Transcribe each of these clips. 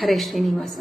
ಹರೇ ಶ್ರೀನಿವಾಸ.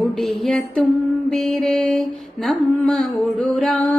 ಉಡಿಯ ತುಂಬಿರೆ ನಮ್ಮ ಉಡುರಾಜಮುಖಿಗೆ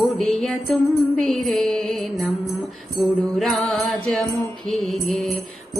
ಉಡಿಯ ತುಂಬಿರೆ ನಮ್ಮ ಉಡುರಾಜಮುಖಿಗೆ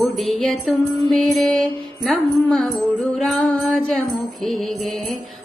ಉಡಿಯ ತುಂಬಿರೆ ನಮ್ಮ ಉಡುರಾಜಮುಖಿಗೆ.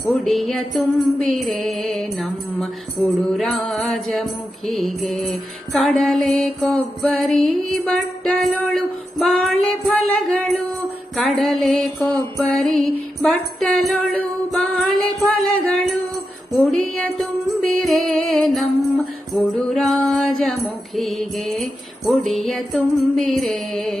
ಉಡಿಯ ತುಂಬಿರೆ ನಮ್ಮ ಉಡುರಾಜಮುಖಿಗೆ. ಕಡಲೆ ಕೊಬ್ಬರಿ, ಬಟ್ಟಲೊಳು, ಬಾಳೆ ಫಲಗಳು. ಕಡಲೆ ಕೊಬ್ಬರಿ, ಬಟ್ಟಲೊಳು, ಬಾಳೆ ಫಲಗಳು. ಉಡಿಯ ತುಂಬಿರೆ ನಮ್ಮ ಉಡುರಾಜಮುಖಿಗೆ. ಉಡಿಯ ತುಂಬಿರೆ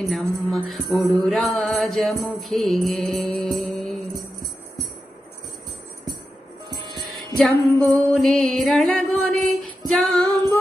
ನಮ್ಮ ಉಡುರಾಜಮುಖಿಗೆ. ಜಂಬೂ ನೇರಳಗೊನೆ, ಜಾಂಬೂ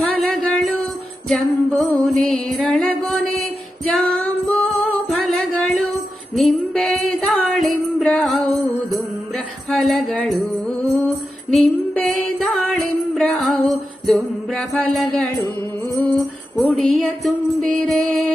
ಫಲಗಳು. ಜಂಬೂ ನೇರಳಗೊನೆ, ಜಾಂಬೂ ಫಲಗಳು. ನಿಂಬೆ ದಾಳಿಂಬ್ರ ದುಂಬ್ರ ಫಲಗಳು. ನಿಂಬೆ ದಾಳಿಂಬ್ರ ದುಂಬ್ರ ಫಲಗಳು. ಉಡಿಯ ತುಂಬಿರೆ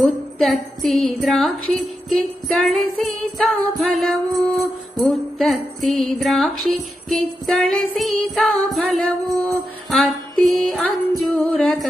ಉತ್ತತ್ತಿ ದ್ರಾಕ್ಷಿ ಕಿತ್ತಳೆ ಸೀತಾಫಲವು. ಉತ್ತತ್ತಿ ದ್ರಾಕ್ಷಿ ಕಿತ್ತಳೆ ಸೀತಾಫಲವು. ಅತ್ತಿ, ಅಂಜೂರಕ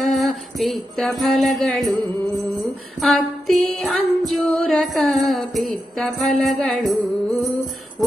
ಪಿತ್ತ ಫಲಗಳು ಅತ್ತಿ, ಅಂಜೂರಕ ಪಿತ್ತ ಫಲಗಳು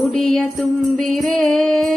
ಉಡಿಯ ತುಂಬಿರೆ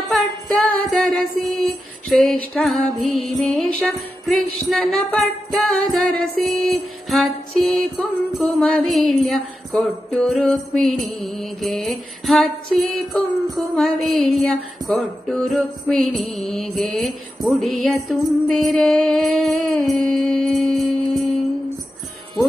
ಪಟ್ಟದರಸಿ. ಶ್ರೇಷ್ಠ ಭೀಮೇಶ ಕೃಷ್ಣನ ಪಟ್ಟದರಸಿ. ಹಚ್ಚಿ ಕುಂಕುಮ ವೀಳ್ಯ ಕೊಟ್ಟು ರುಕ್ಮಿಣಿಗೆ. ಹಚ್ಚಿ ಕುಂಕುಮ ವೀಳ್ಯ ಕೊಟ್ಟು ರುಕ್ಮಿಣಿಗೆ. ಉಡಿಯ ತುಂಬಿರೆ.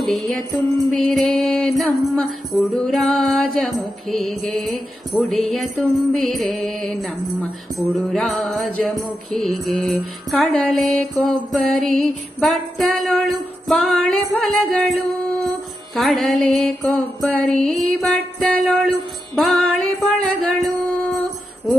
ಉಡಿಯ ತುಂಬಿರೆ ನಮ್ಮ ಉಡುರಾಜಮುಖಿಗೆ ಉಡಿಯ ತುಂಬಿರೆ ನಮ್ಮ ಉಡುರಾಜಮುಖಿಗೆ ಕಡಲೆ ಕೊಬ್ಬರಿ, ಬಟ್ಟಲೊಳು ಬಾಳೆ ಫಲಗಳು ಕಡಲೆ ಕೊಬ್ಬರಿ, ಬಟ್ಟಲೊಳು ಬಾಳೆ ಫಳಗಳು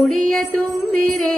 ಉಡಿಯ ತುಂಬಿರೆ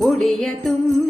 ಉಡಿಯ ತುಂಬ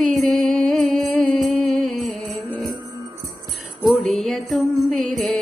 ತುಂಬಿರೆ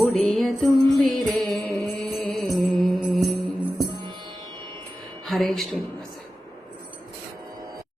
ಉಡಿಯ ತುಂಬಿರೆ. ಹರೇ ಶ್ರೀ